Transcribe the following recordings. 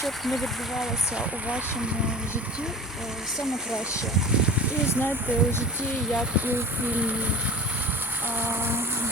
щоб не відбувалося у вашому житті е, на краще. І знаєте, у житті, як і у фільмі,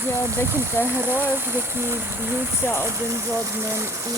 є декілька героїв, які б'ються один з одним, і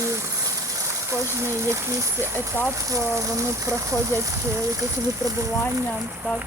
кожний якийсь етап е, вони проходять е, якесь випробування, так,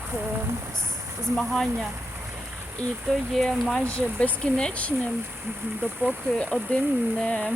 змагання. І то є майже безкінечним, допоки один не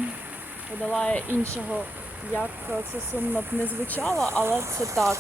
подолає іншого. Як це сумно б не звучало, але це так.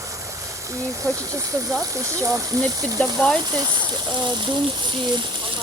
І хочеться сказати, що не піддавайтесь е, думці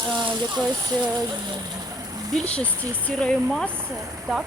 е, якоїсь е, більшості сірої маси, так?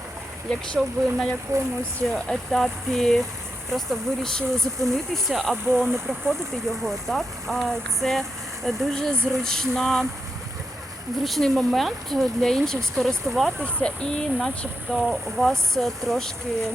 Якщо ви на якомусь етапі просто вирішили зупинитися або не проходити його, так? А це дуже зручна зручний момент для інших скористуватися і начебто у вас трошки е,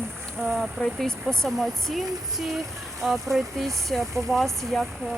пройтись по самооцінці, е, пройтись по вас як е,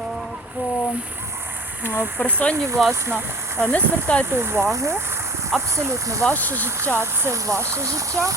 по персоні, власне. Не звертайте уваги. Абсолютно, ваше життя це ваше життя.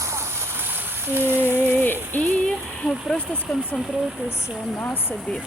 І, і просто сконцентруйтесь на собі.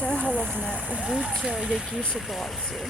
Це головне у будь-якій ситуації.